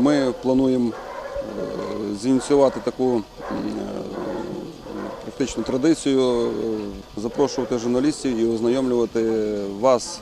Ми плануємо е, зініціювати таку е, практичну традицію, е, запрошувати журналістів і ознайомлювати вас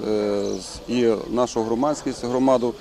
і нашу громадськість, громаду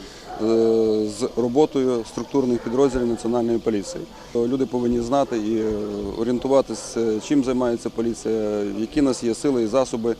з роботою структурних підрозділів Національної поліції. Люди повинні знати і орієнтуватися, чим займається поліція, які в нас є сили і засоби,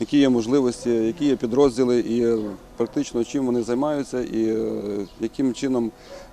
які є можливості, які є підрозділи, і практично чим вони займаються, і е, яким чином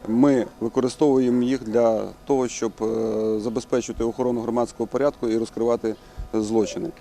ми використовуємо їх для того, щоб е, забезпечити охорону громадського порядку і розкривати злочини.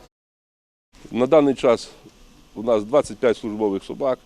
На даний час у нас 25 службових собак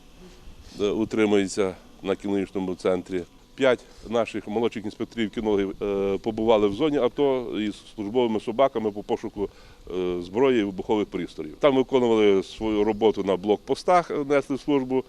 е, утримується на кінологічному центрі. П'ять наших молодших інспекторів кінологів е, побували в зоні АТО із службовими собаками по пошуку е, зброї і вибухових пристроїв. Там виконували свою роботу на блокпостах, е, несли службу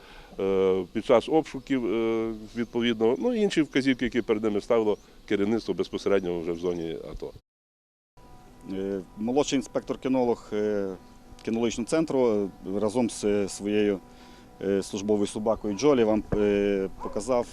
під час обшуків відповідно. Ну і інші вказівки, які перед ними ставило керівництво безпосередньо вже в зоні АТО. Молодший інспектор-кінолог е, кінологічного центру разом з своєю службовою собакою Джолі вам е, показав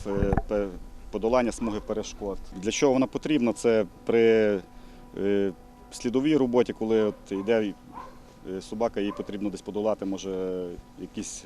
е, подолання смуги перешкод. Для чого вона потрібна? Це при е, слідовій роботі, коли от йде е, собака, їй потрібно десь подолати, може, якісь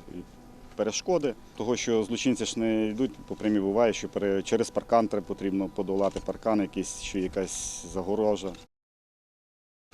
перешкоди. Того, що злочинці ж не йдуть по прямій буває, що через паркан потрібно подолати паркан, якийсь, що якась загорожа.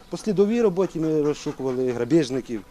По слідовій роботі ми розшукували грабіжників,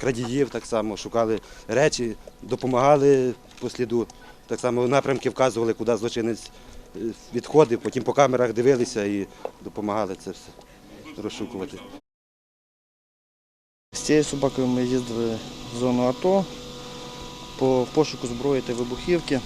крадіїв так само, шукали речі, допомагали по сліду. Так само напрямки вказували, куди злочинець е, відходив, потім по камерах дивилися і допомагали це все розшукувати. З цією собакою ми їздили в зону АТО по пошуку зброї та вибухівки,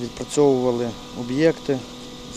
відпрацьовували об'єкти,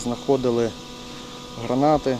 знаходили гранати,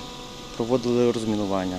проводили розмінування.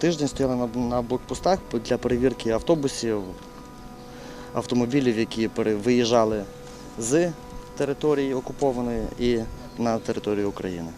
Тиждень стояли на, блокпостах для перевірки автобусів, автомобілів, які виїжджали з території окупованої і на територію України.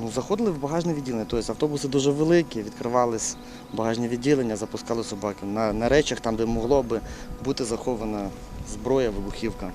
Ну, заходили в багажне відділення, тобто автобуси дуже великі, відкривались багажні відділення, запускали собаки. На, на речах, там, де могло би бути захована зброя, вибухівка.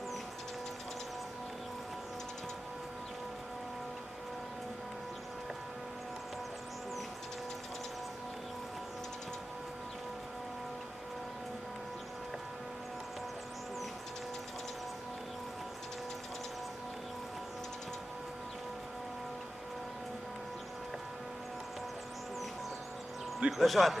Лежати.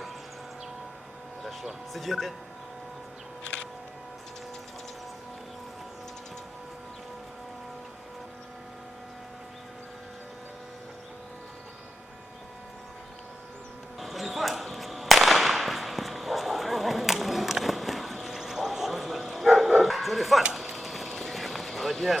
Хорошо. Сидіти. Джолифан! Молодец!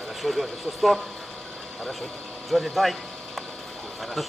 Хорошо, Джоли. Все, стоп. Хорошо. Джоли, дай. Хорошо.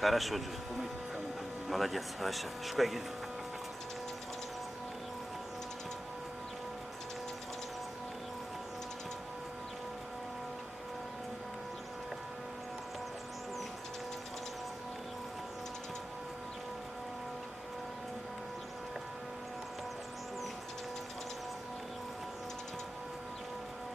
Хорошо, Джоли. Молодец. Хорошо. Шукай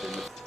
question.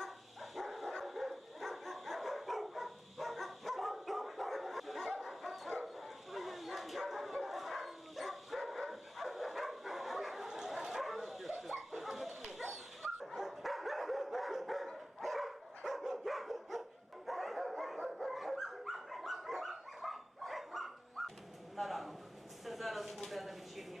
зараз буде на вечірніх.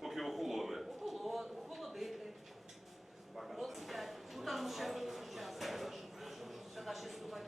Поки охолоне. Охолод, охолодити. Ну там ще час. Ще наші слухати.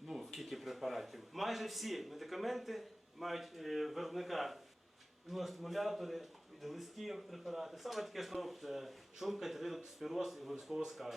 Ну, скільки препаратів? Майже всі медикаменти мають е, виробника ну, імуностимулятори, від листів препарати. Саме таке слово це шумка, тринок, спіроз і обов'язково сказ.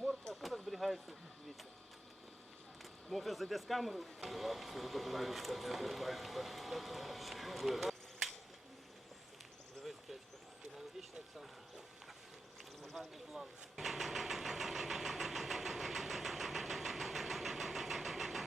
Морква, тут зберігається. Може зайде з камерою?